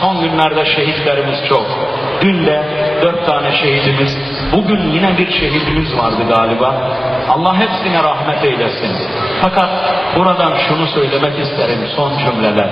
Son günlerde şehitlerimiz çok. Dün de dört tane şehidimiz, bugün yine bir şehidimiz vardı galiba. Allah hepsine rahmet eylesin. Fakat buradan şunu söylemek isterim son cümleler.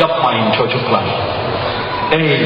Yapmayın çocuklar. Ey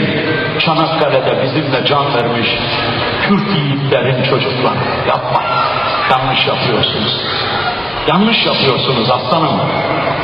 Çanakkale'de bizimle can vermiş Kürt yiğitlerin çocuklar yapmayın. Yanlış yapıyorsunuz. Yanlış yapıyorsunuz aslanım.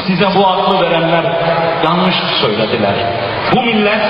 Size bu aklı verenler yanlış söylediler. Bu millet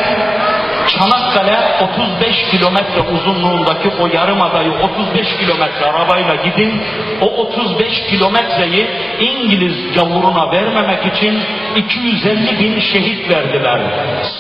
Çanakkale 35 kilometre uzunluğundaki o yarımadayı 35 kilometre arabayla gidin. O 35 kilometreyi İngiliz gavuruna vermemek için 250 bin şehit verdiler.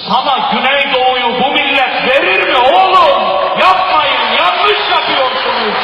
Sana Güneydoğu'yu bu millet verir mi oğlum? Yapmayın, yanlış yapıyorsunuz.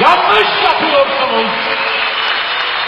Yanlış yapıyorsunuz.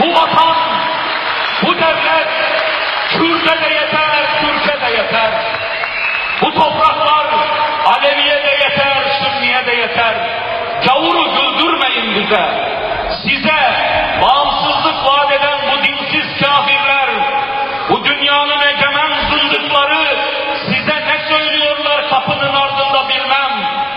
Bu vatan, bu devlet Kürt'e de yeter, Türk'e de yeter. Bu topraklar Alevi'ye de yeter, Sünni'ye de yeter. Gavuru güldürmeyin bize. Size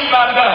günlerde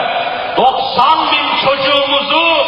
90 bin çocuğumuzu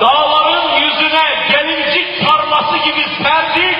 dağların yüzüne gelincik tarlası gibi serdik.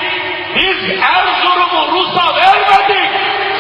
Biz Erzurum'u Rus'a vermedik.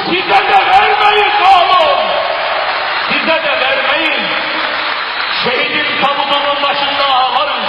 Size de vermeyiz oğlum. Size de vermeyiz. Şehidin tabudunun başında ağlarız.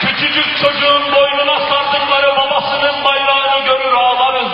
Küçücük çocuğun boynuna sardıkları babasının bayrağını görür ağlarız.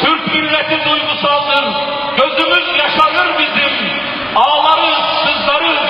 Türk milleti duygusaldır. Gözümüz yaşarır bizim. Ağlarız, sızlarız.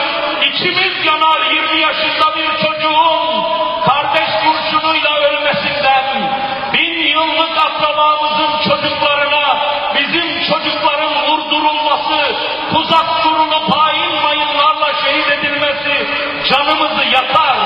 İçimiz yanar 20 yaşında bir çocuğun kardeş kurşunuyla ölmesinden. Bin yıllık akrabamızın çocuklarına bizim çocukların vurdurulması, tuzak kurulup hain mayınlarla şehit edilmesi canımızı yakar,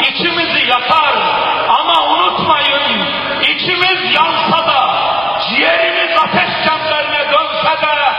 içimizi yakar. Ama unutmayın, içimiz yansa da, ciğerimiz ateş çemberine dönse de,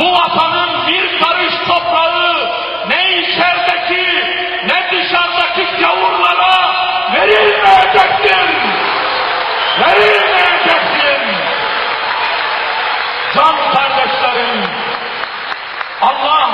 bu vatanın bir karış toprağı ne içerideki Can kardeşlerim, Allah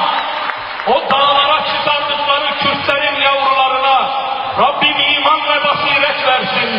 o dağlara çıkardıkları Kürtlerin yavrularına Rabbim iman ve basiret versin.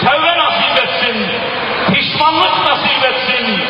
Tevbe nasip etsin. Pişmanlık nasip etsin.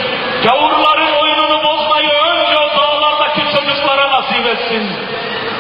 Gavurların oyununu bozmayı önce o dağlardaki çocuklara nasip etsin.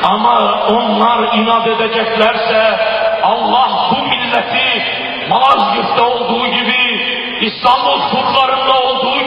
Ama onlar inat edeceklerse Allah bu milleti Malazgirt'te olduğu gibi İstanbul surlarında olduğu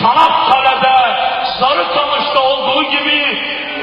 Çanakkale'de Sarıkamış'ta olduğu gibi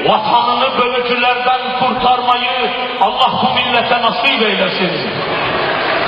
vatanını bölücülerden kurtarmayı Allah bu millete nasip eylesin.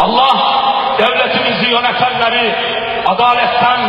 Allah devletimizi yönetenleri adaletten,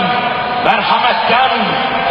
merhametten,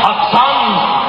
haktan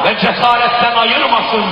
ve cesaretten ayırmasın.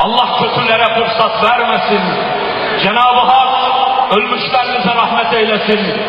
Allah kötülere fırsat vermesin. Cenab-ı Hak ölmüşlerinize rahmet eylesin.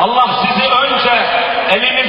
Allah sizi önce elinizin,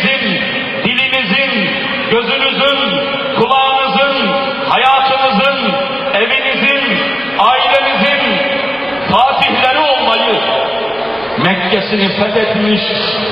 Mekke'sini fethetmiş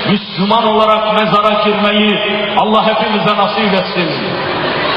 Müslüman olarak mezara girmeyi Allah hepimize nasip etsin.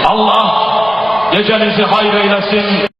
Allah gecenizi hayır eylesin.